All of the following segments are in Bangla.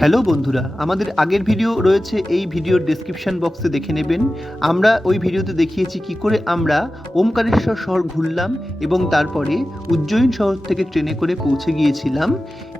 হ্যালো বন্ধুরা, আমাদের আগের ভিডিও রয়েছে, এই ভিডিওর ডেসক্রিপশন বক্সে দেখে নেবেন। আমরা ওই ভিডিওতে দেখিয়েছি কি করে আমরা ওমকারেশ্বর শহর ঘুরলাম এবং তারপরে উজ্জয়িন শহর থেকে ট্রেনে করে পৌঁছে গিয়েছিলাম,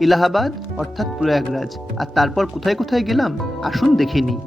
এলাহাবাদ, অর্থাৎ প্রয়াগরাজ। আর তারপর কোথায় কোথায় গেলাম? আসুন দেখে নিই।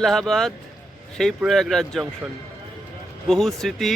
এলাহাবাদ, সেই প্রয়াগরাজ জংশন। বহু স্মৃতি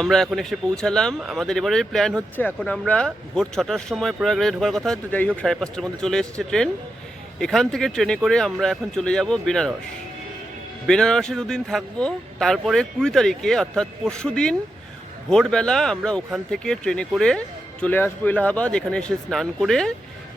আমরা এখন এসে পৌঁছালাম। আমাদের এবারের প্ল্যান হচ্ছে এখন আমরা ভোর ছটার সময় প্রয়াগরাজে ঢোকার কথা, তো যাই হোক, সাড়ে পাঁচটার মধ্যে চলে এসেছে ট্রেন। এখান থেকে ট্রেনে করে আমরা এখন চলে যাব বেনারস। বেনারসে দুদিন থাকব, তারপরে কুড়ি তারিখে, অর্থাৎ পরশু দিন ভোরবেলা আমরা ওখান থেকে ট্রেনে করে চলে আসব এলাহাবাদ। এখানে এসে স্নান করে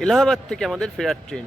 এলাহাবাদ থেকে আমাদের ফেরার ট্রেন।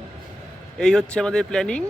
এই হচ্ছে আমাদের প্ল্যানিং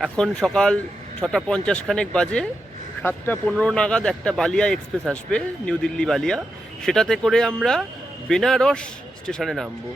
এখন সকাল ছটা পঞ্চাশ খানেক বাজে, সাতটা পনেরো নাগাদ একটা বালিয়া এক্সপ্রেস আসবে, নিউ দিল্লি বালিয়া। সেটাতে করে আমরা বেনারস স্টেশনে নামবো।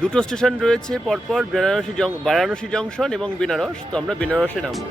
দুটো স্টেশন রয়েছে পরপর, বেনারসি জং, বারাণসী জংশন এবং বেনারস। তো আমরা বেনারসে নামবো।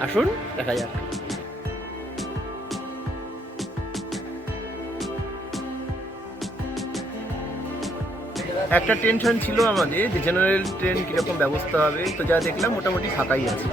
আসুন, দেখা যাক। একটা টেনশন ছিল আমাদের যে জেনারেল ট্রেন কীরকম ব্যবস্থা হবে, তো যা দেখলাম মোটামুটি ফাঁকাই আছে।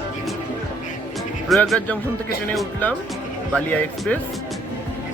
প্রয়াগরাজ জংশন থেকে ট্রেনে উঠলাম, বালিয়া এক্সপ্রেস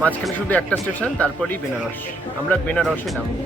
মাঝখানে শুধু একটা স্টেশন তারপরেই বেনারস। আমরা বেনারসে নামব।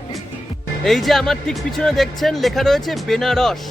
এই যে আমার ঠিক পিছনে দেখছেন, লেখা রয়েছে বেনারস।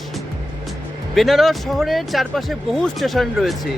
বেনারস শহরের চারপাশে বহু স্টেশন রয়েছে।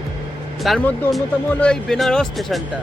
তার মধ্যে অন্যতম হলো এই বেনারস স্টেশনটা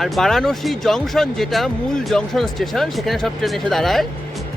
আর বারাণসী জংশন যেটা মূল জংশন স্টেশন সেখানে সব ট্রেন এসে দাঁড়ায়।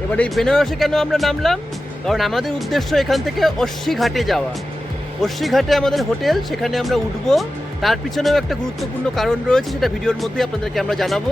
এবার এই বেনারসে কেন আমরা নামলাম? কারণ আমাদের উদ্দেশ্য এখান থেকে ঘাটে যাওয়া। ঘাটে আমাদের হোটেল, সেখানে আমরা উঠবো। তার পিছনেও একটা গুরুত্বপূর্ণ কারণ রয়েছে, সেটা ভিডিওর মধ্যে আপনাদেরকে আমরা জানাব।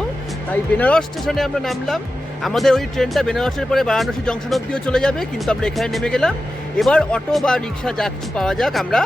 তাই বেনারস স্টেশনে আমরা নামলাম। আমাদের ওই ট্রেনটা বেনারসের পরে বারাণসী জংশন অব্দিও চলে যাবে, কিন্তু আমরা এখানে নেমে গেলাম। এবার অটো বা রিক্সা যা কিছু পাওয়া যাক, আমরা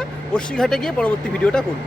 ঘাটে গিয়ে পরবর্তী ভিডিওটা করব।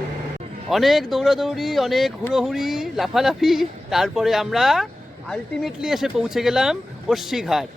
অনেক দৌড়াদৌড়ি, অনেক হুড়োহুড়ি, লাফালাফি, তারপরে আমরা আলটিমেটলি এসে পৌঁছে গেলাম অশ্বী ঘাট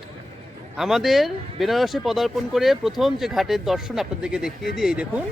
আমাদের বেনারসে পদার্পণ করে প্রথম যে ঘাটের দর্শন আপনাদেরকে দেখিয়ে দিই, এই দেখুন।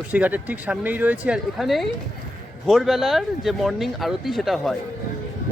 অশ্বী ঘাটের ঠিক সামনেই রয়েছে আর এখানেই ভোরবেলার যে মর্নিং আরতি সেটা হয়।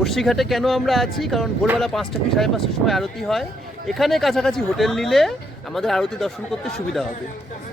অশ্বী ঘাটে কেন আমরা আছি? কারণ ভোরবেলা পাঁচটা কি সাড়ে পাঁচটার সময় আরতি হয়? এখানে কাছাকাছি হোটেল নিলে আমাদের আরতি দর্শন করতে সুবিধা হবে।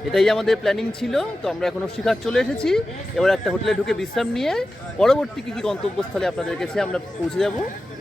এটাই আমাদের প্ল্যানিং ছিল, তো আমরা এখন অশ্বীঘাট চলে এসেছি। এবার একটা হোটেলে ঢুকে বিশ্রাম নিয়ে পরবর্তী কী কী গন্তব্যস্থলে আপনাদের কাছে আমরা পৌঁছে যাব,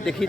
দেখি।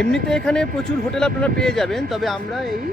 এমনিতে এখানে প্রচুর হোটেল আপনারা পেয়ে যাবেন, তবে আমরা এই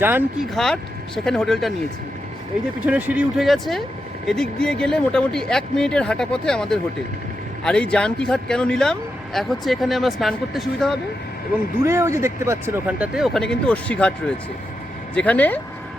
জানকি ঘাট সেখানে হোটেলটা নিয়েছি। এই যে পিছনে সিঁড়ি উঠে গেছে এদিক দিয়ে গেলে মোটামুটি এক মিনিটের হাঁটা পথে আমাদের হোটেল। আর এই জানকি ঘাট কেন নিলাম? এক হচ্ছে এখানে আমরা স্নান করতে সুবিধা হবে এবং দূরে ওই যে দেখতে পাচ্ছেন ওখানটাতে, ওখানে কিন্তু অশ্বী ঘাট রয়েছে। যেখানে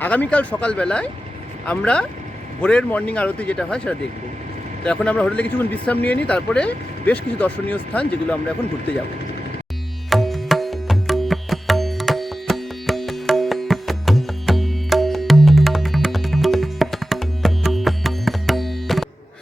আগামীকাল সকালবেলায় আমরা ভোরের মর্নিং আরতি যেটা হয় সেটা দেখব। তো এখন আমরা হোটেলে কিছুক্ষণ বিশ্রাম নিয়ে নিই, তারপরে বেশ কিছু দর্শনীয় স্থান যেগুলো আমরা এখন ঘুরতে যাব।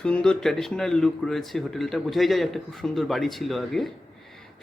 সুন্দর ট্র্যাডিশনাল লুক রয়েছে হোটেলটা। বোঝাই যায় একটা খুব সুন্দর বাড়ি ছিল আগে।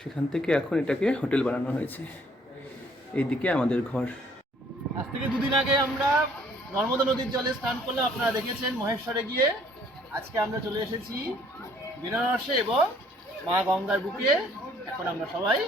সেখান থেকে এখন এটাকে হোটেল বানানো হয়েছে। এইদিকে আমাদের ঘর। আজ থেকে দুদিন আগে আমরা নর্মদা নদীর জলে স্নান করলাম। আপনারা দেখেছেন মহেশ্বরে গিয়ে। আজকে আমরা চলে এসেছি বেনারসে এবং মা গঙ্গার বুকে। এখন আমরা সবাই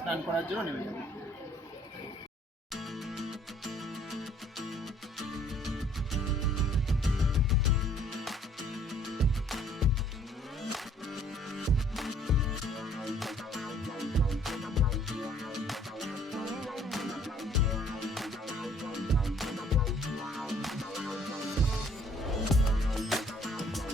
স্নান করার জন্য নেমে যাব।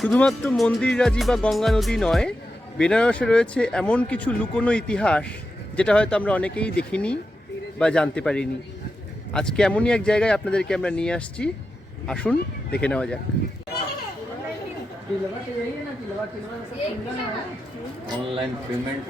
শুধুমাত্র মন্দিরাজি বা গঙ্গা নদী নয় বেনারসে রয়েছে এমন কিছু লুকোনো ইতিহাস যেটা হয়তো আমরা অনেকেই দেখিনি বা জানতে পারিনি। আজকে এমনই এক জায়গায় আপনাদেরকে আমরা নিয়ে আসছি। আসুন দেখে নেওয়া যাক। অনলাইন পেমেন্ট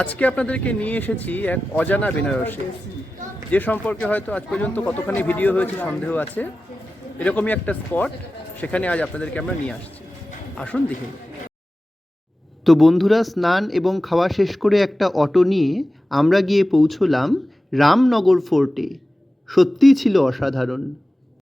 আজকে আপনাদেরকে নিয়ে এসেছি এক অজানা বেনারসে। যে সম্পর্কে হয়তো আজ পর্যন্ত কতখানি ভিডিও হয়েছে সন্দেহ আছে। এরকমই একটা স্পট সেখানে আজ আপনাদেরকে আমরা নিয়ে আসছি। আসুন দেখে। তো বন্ধুরা স্নান এবং খাওয়া শেষ করে একটা অটো নিয়ে আমরা গিয়ে পৌঁছলাম রামনগর ফোর্টে। সত্যিই ছিল অসাধারণ।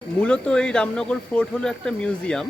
মূলত এই রামনগর ফোর্ট হলো একটা মিউজিয়াম।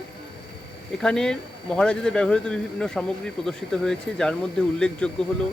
এখানে মহারাজাদের ব্যবহৃত বিভিন্ন সামগ্রী প্রদর্শিত হয়েছে যার মধ্যে উল্লেখযোগ্য হলো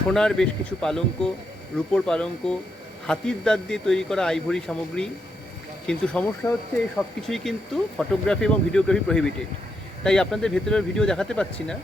সোনার বেশ কিছু পালঙ্ক রূপোর পালঙ্ক হাতির দাঁত দিয়ে তৈরি করা আইভরি সামগ্রী কিন্তু সমস্যা হচ্ছে এই সব কিছুই কিন্তু ফটোগ্রাফি এবং ভিডিওগ্রাফি প্রহিবিটেড তাই আপনাদের ভেতরের ভিডিও দেখাতে পাচ্ছি না।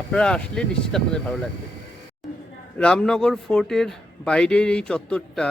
আপনারা আসলে নিশ্চিত আপনাদের ভালো লাগবে। রামনগর ফোর্টের বাইরের এই চত্বরটা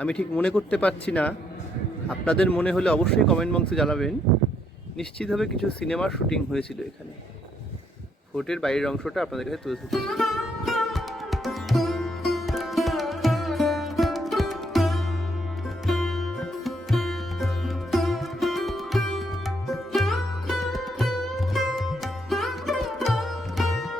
আমি ঠিক মনে করতে পারছি না। আপনাদের মনে হলে অবশ্যই কমেন্ট বক্সে জানাবেন। নিশ্চিতভাবে কিছু সিনেমার শুটিং হয়েছিল এখানে। ফোর্টের বাইরের অংশটা আপনাদের কাছে তুলে ধরছি।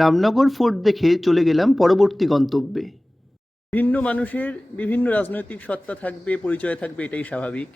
রামনগর ফোর্ট দেখে চলে গেলাম পরবর্তী গন্তব্যে। বিভিন্ন মানুষের বিভিন্ন রাজনৈতিক সত্তা থাকবে, পরিচয় থাকবে, এটাই স্বাভাবিক।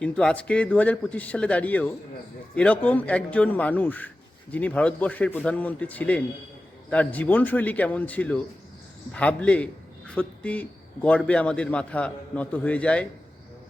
কিন্তু আজকে দু হাজার পঁচিশ সালে দাঁড়িয়েও এরকম একজন মানুষ যিনি ভারতবর্ষের প্রধানমন্ত্রী ছিলেন, তার জীবনশৈলী কেমন ছিল, ভাবলে সত্যি গর্বে আমাদের মাথা নত হয়ে যায়।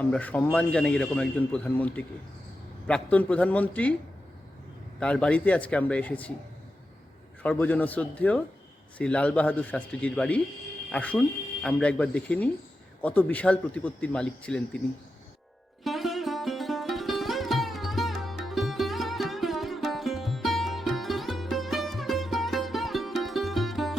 আমরা সম্মান জানাই এরকম একজন প্রধানমন্ত্রীকে। প্রাক্তন প্রধানমন্ত্রী, তার বাড়িতে আজকে আমরা এসেছি। সর্বজন শ্রদ্ধেয় শ্রী লাল বাহাদুর শাস্ত্রীজির বাড়ি। আসুন, আমরা একবার দেখে নিই কত বিশাল প্রতিপত্তির মালিক ছিলেন তিনি।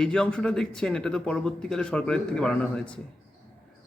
এই যে অংশটা দেখছেন, এটা তো পরবর্তীকালে সরকারের থেকে বানানো হয়েছে।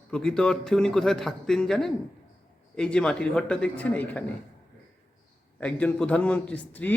প্রকৃত অর্থে উনি কোথায় থাকতেন জানেন? এই যে মাটির ঘরটা দেখছেন এইখানে। একজন প্রধানমন্ত্রীর স্ত্রী,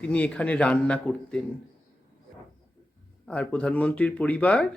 তিনি এখানে রান্না করতেন। আর প্রধানমন্ত্রীর পরিবার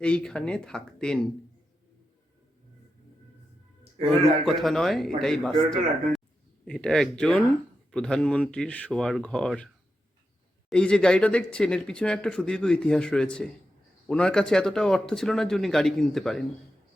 এইখানে থাকতেন। রূপকথা নয়, এটাই বাস্তব। এটা একজন প্রধানমন্ত্রীর শোয়ার ঘর। এই যে গাড়িটা দেখছেন, এর পিছনে একটা সুদীর্ঘ ইতিহাস রয়েছে। ওনার কাছে এতটাও অর্থ ছিল না যে উনি গাড়ি কিনতে পারেন।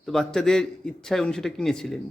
তো বাচ্চাদের ইচ্ছায় উনি সেটা কিনেছিলেন।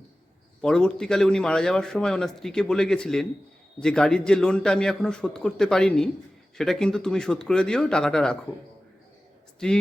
পরবর্তীকালে উনি মারা যাওয়ার সময় ওনার স্ত্রীকে বলে গেছিলেন যে, গাড়ির যে লোনটা আমি এখনও শোধ করতে পারিনি, সেটা কিন্তু তুমি শোধ করে দিও, টাকাটা রাখো। স্ত্রী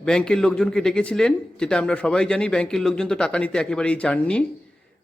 ব্যাংকের লোকজনকে ডেকেছিলেন, যেটা আমরা সবাই জানি, ব্যাংকের লোকজন তো টাকা নিতে একেবারেই চাননি।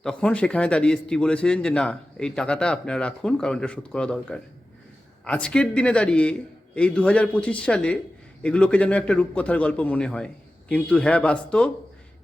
তখন সেখানে দাঁড়িয়ে স্ত্রী বলেছিলেন যে, না, এই টাকাটা আপনারা রাখুন, কারণ এটা শোধ করা দরকার। আজকের দিনে দাঁড়িয়ে এই দু পঁচিশ সালে এগুলোকে যেন একটা রূপকথার গল্প মনে হয়। কিন্তু হ্যাঁ বাস্তব,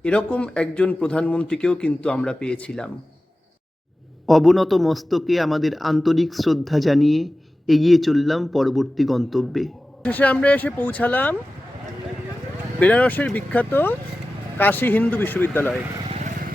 এরকম একজন প্রধানমন্ত্রীকেও কিন্তু আমরা পেয়েছিলাম। অবনত মস্তকে আমাদের আন্তরিক শ্রদ্ধা জানিয়ে এগিয়ে চললাম পরবর্তী গন্তব্যে। শেষে আমরা এসে পৌঁছালাম বেনারসের বিখ্যাত কাশী হিন্দু বিশ্ববিদ্যালয়ে।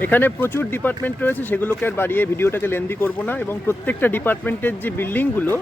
এখানে প্রচুর ডিপার্টমেন্ট রয়েছে, সেগুলোকে আর বাড়িয়ে ভিডিওটাকে লেন্দি করব না এবং প্রত্যেকটা ডিপার্টমেন্টের যে বিল্ডিংগুলো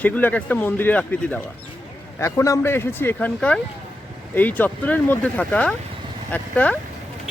সেগুলো এক একটা মন্দিরের আকৃতি দেওয়া। এখন আমরা এসেছি এখানকার এই চত্বরের মধ্যে থাকা একটা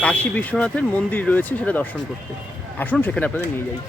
কাশী বিশ্বনাথের মন্দির রয়েছে সেটা দর্শন করতে। আসুন সেখানে আপনাদের নিয়ে যাই।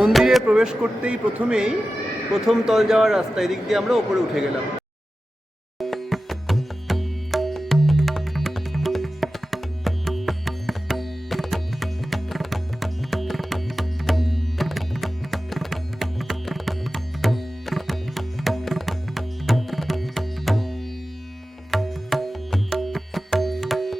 মন্দিরে প্রবেশ করতেই প্রথমেই প্রথম তল যাওয়ার রাস্তা এদিক দিয়ে আমরা ওপরে উঠে গেলাম।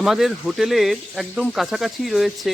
আমাদের হোটেলের একদম কাছাকাছি রয়েছে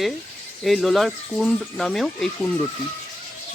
এই লোলার কুণ্ড নামেও এই কুণ্ডটি।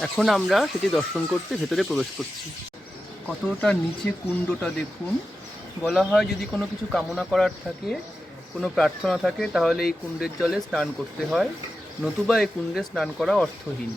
এখন আমরা সেটি দর্শন করতে ভেতরে প্রবেশ করছি। কতটা নিচে কুণ্ডটা দেখুন। বলা হয় যদি কোনো কিছু কামনা করার থাকে, কোনো প্রার্থনা থাকে, তাহলে এই কুণ্ডের জলে স্নান করতে হয়। নতুবা এই কুণ্ডে স্নান করা অর্থহীন।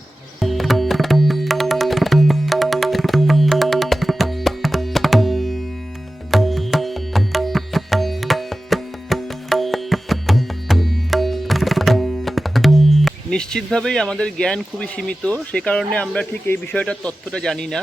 নিশ্চিতভাবেই আমাদের জ্ঞান খুবই সীমিত। সে কারণে আমরা ঠিক এই বিষয়টার তথ্যটা জানি না।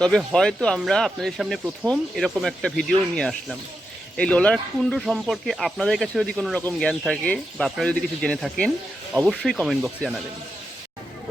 তবে হয়তো আমরা আপনাদের সামনে প্রথম এরকম একটা ভিডিও নিয়ে আসলাম। এই লোলার কুণ্ড সম্পর্কে আপনাদের কাছে যদি কোনো রকম জ্ঞান থাকে বা আপনারা যদি কিছু জেনে থাকেন, অবশ্যই কমেন্ট বক্সে জানাবেন।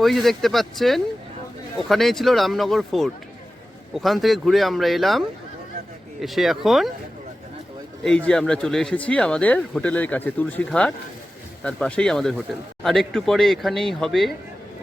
ওই যে দেখতে পাচ্ছেন, ওখানেই ছিল রামনগর ফোর্ট। ওখান থেকে ঘুরে আমরা এলাম। এসে এখন এই যে আমরা চলে এসেছি আমাদের হোটেলের কাছে, তুলসী ঘাট। তার পাশেই আমাদের হোটেল। আর একটু পরে এখানেই হবে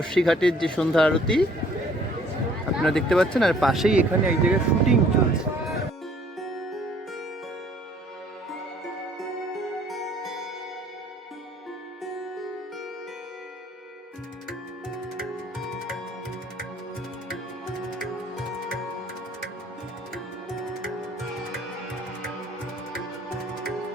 অশ্বিঘাটের যে সন্ধ্যা আরতি। আপনারা দেখতে পাচ্ছেন, আর পাশেই এখানে এক জায়গায় শুটিং চলছে।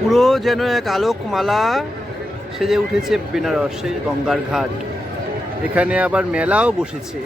পুরো যেন এক আলোকমালা সেজে উঠেছে বেনারসের গঙ্গার ঘাট। এখানে আবার মেলাও বসেছে।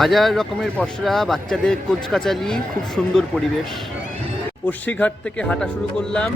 হাজার রকমের পসরা, বাচ্চাদের কোচকাচালি, খুব সুন্দর পরিবেশ। ঘাট থেকে হাঁটা শুরু করলাম,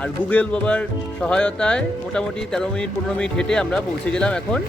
আর গুগল বাবার সহায়তায় মোটামুটি তেরো মিনিট, পনেরো মিনিট হেঁটে আমরা পৌঁছে গেলাম এখন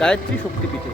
গায়ত্রী শক্তিপীঠে।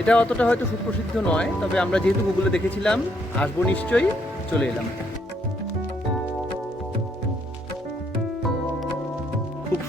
এটা অতটা হয়তো সুপ্রসিদ্ধ নয়, তবে আমরা যেহেতু গুগলে দেখেছিলাম, আসব নিশ্চয়ই চলে এলাম।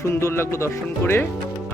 সুন্দর লাগল দর্শন করে।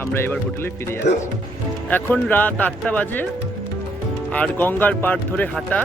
আমরা এবার হোটেলে ফিরে যাচ্ছি। এখন রাত আটটা বাজে আর গঙ্গার পাড় ধরে হাঁটা,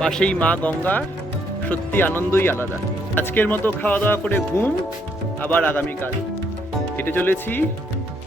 পাশেই মা গঙ্গা, সত্যি আনন্দই আলাদা। আজকের মতো খাওয়া দাওয়া করে ঘুম, আবার আগামীকাল। হেঁটে চলেছি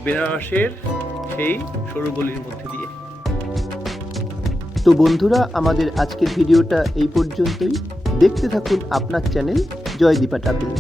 বেনারসের সেই সরু গলির মধ্যে দিয়ে। তো বন্ধুরা, আমাদের আজকের ভিডিওটা এই পর্যন্তই। দেখতে থাকুন আপনার চ্যানেল জয়দীপা ট্রাভেল